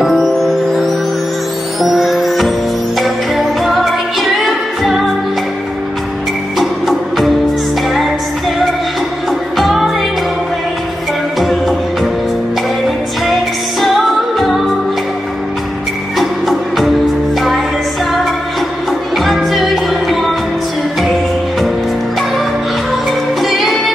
呜